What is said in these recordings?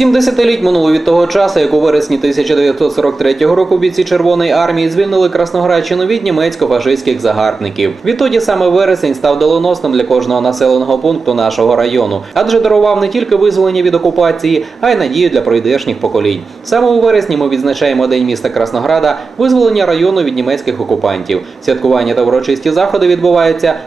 70-літь минуло від того часу, як у вересні 1943 року бійці Червоної армії звільнили Красноградщину від німецько-фашистських загарбників. Відтоді саме вересень став доленосним для кожного населеного пункту нашого району, адже дарував не тільки визволення від окупації, а й надію для пройдешніх поколінь. Саме у вересні ми відзначаємо День міста Краснограда, визволення району від німецьких окупантів. Святкування та урочисті заходи відбуваються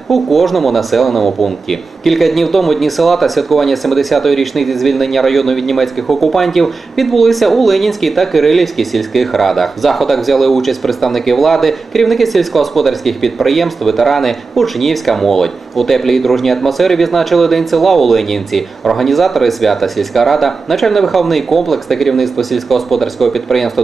у кожному населеному пункті. Кілька днів тому дні села та святкування 70-ї річниці звільнення району від німецьких окупантів відбулися у Ленінській та Кирилівській сільських радах. В заходах взяли участь представники влади, керівники сільськогосподарських підприємств, ветерани, учнівська молодь. У теплій і дружній атмосфері відзначили День села у Ленінці. Організатори свята сільська рада, начально-виховний комплекс та керівництво сільськогосподарського підприємства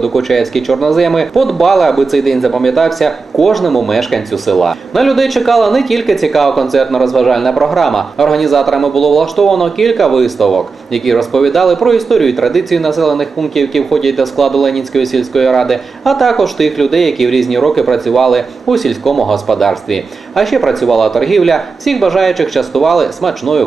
Докучаєвські чорноземи подбали, аби цей день запам'ятався кожному мешканцю села. На людей чекала не тільки цікава концертно-розважальна програма. Організаторами було влаштовано кілька виставок, які розповідали про історію і традицію населених пунктів, які входять до складу Ленінської сільської ради, а також тих людей, які в різні роки працювали у сільському господарстві. А ще працювала торгівля. Всіх бажаючих частували смачною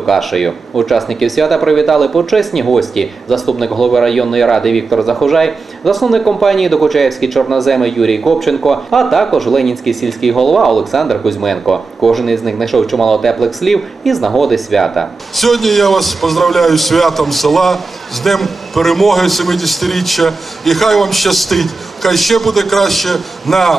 кашею. Учасників свята привітали почесні гості. Заступник голови районної ради Віктор Захожай, засновник компанії Докучаєвські чорноземи Юрій Копченко, а також Ленінський сільський голова Олександр Кузьменко. Кожен із них знайшов чимало теплих слів із нагоди свята. Сьогодні я вас поздравляю з святом села, з Днем перемоги 70-річчя. І хай вам щастить, хай ще буде краще на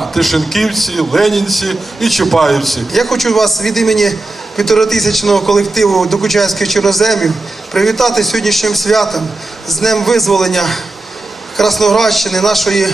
Тишенківці, Ленінці і Чапаївці. Я хочу вас від імені півторатисячного колективу Докучаївських чорноземів привітати сьогоднішнім святом, з Днем визволення Красноградщини, нашої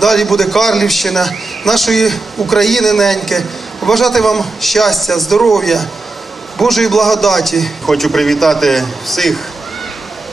далі буде Карлівщина, нашої України неньки. Побажати вам щастя, здоров'я, Божої благодаті. Хочу привітати всіх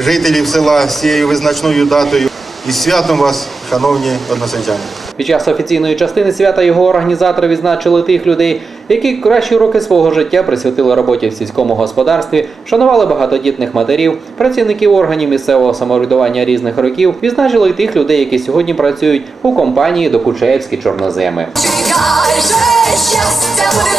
жителів села з цією визначною датою і святом вас, шановні односельчани. Під час офіційної частини свята його організатори відзначили тих людей, які кращі роки свого життя присвятили роботі в сільському господарстві, шанували багатодітних матерів, працівників органів місцевого самоврядування різних років, відзначили й тих людей, які сьогодні працюють у компанії Докучаєвські чорноземи. Чекай же, щастя буде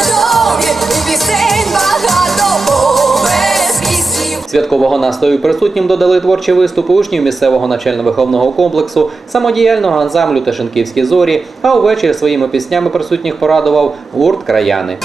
в домі, і пісень багато. Святкового настрою присутнім додали творчі виступи учнів місцевого навчально-виховного комплексу, самодіяльного ансамблю Ташенківські зорі, а увечері своїми піснями присутніх порадував гурт краяни.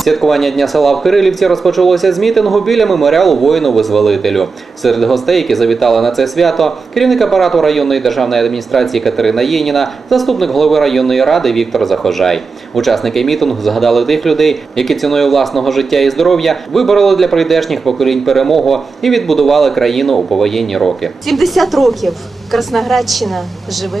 Святкування дня села в Кирилівці розпочалося з мітингу біля меморіалу воїну-визволителю. Серед гостей, які завітали на це свято, керівник апарату районної державної адміністрації Катерина Єніна, заступник голови районної ради Віктор Захожай. Учасники мітингу згадали тих людей, які ціною власного життя і здоров'я вибороли для прийдешніх поколінь перемогу і відбудували країну у повоєнні роки. 70 років Красноградщина живе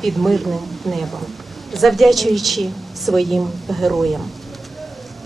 під мирним небом, завдячуючи своїм героям.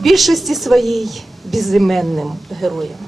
Більшості своїй безіменним героям,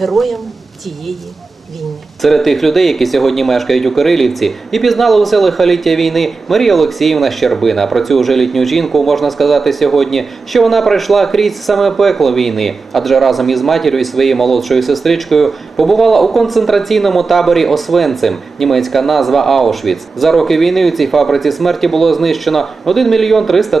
героям тієї війни. Серед тих людей, які сьогодні мешкають у Кирилівці і пізнали у селах ліття війни, Марія Олексіївна Щербина. Про цю вже літню жінку можна сказати сьогодні, що вона пройшла крізь саме пекло війни, адже разом із матір'ю і своєю молодшою сестричкою побувала у концентраційному таборі Освенцим, німецька назва Аушвіц. За роки війни у цій фабриці смерті було знищено 1 мільйон 300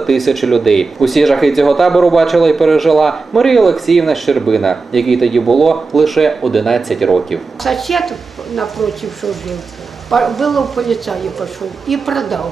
тисяч людей. Усі жахи цього табору бачила і пережила Марія Олексіївна Щербина, якій тоді було лише 11 років Сосед напротив, что жил, по- был в полицаи пошел и продал.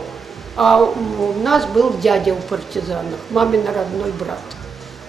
А у у нас был дядя в партизанах, мамин родной брат.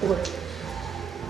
Вот.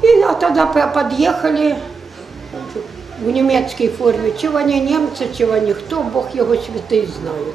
И а тогда по- подъехали в немецкой форме, чего они немцы, чего ніхто, Бог його святий знає.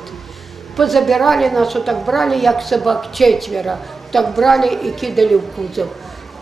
Позабирали нас, отак брали, як собак, четверо, так брали і кидали в кузов.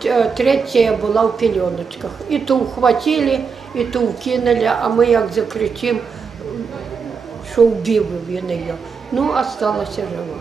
Т- Третя була в пеленочках. І ту ухватили, і ту вкинули, а ми як закричимо, що вбив він її. Ну, осталась жива.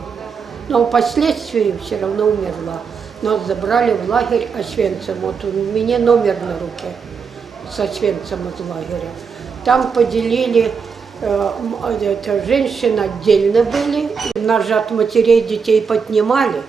Но впоследствии все равно умерла. Нас забрали в лагерь Освенцим. Вот у меня номер на руке с Освенцем из лагеря. Там поделили, э, м, это, женщины отдельно были, нас же от матерей детей поднимали.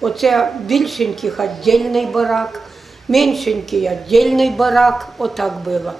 Оце більшеньких отдельний барак, меншенький отдельний барак, отак було.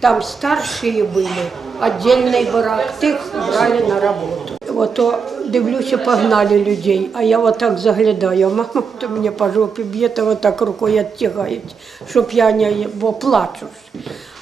Там старшие были, отдельный барак, тих брали на роботу. Ото дивлюся, погнали людей, а я вот так заглядаю, мама то мене по жопі б'є, то вот так рукою відтягають, щоб я не, бо плачу.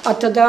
А тоді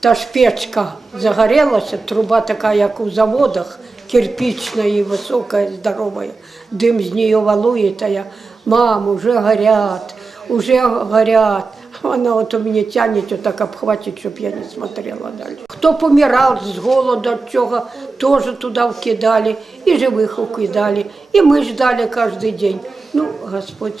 та ж печка загорелася, труба така, як у заводах, кирпична і висока, здорова. Дим з неї валує, та я, мам, уже горять, уже горять. Вона от у мене тягне, так обхватить, щоб я не смотрела далі. Хто помирав з голоду, чого, теж туди вкидали, і живих вкидали, і ми ждали кожен день. Ну, Господь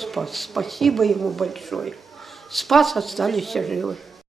спас, спасибо йому большое. Спас, осталися живы.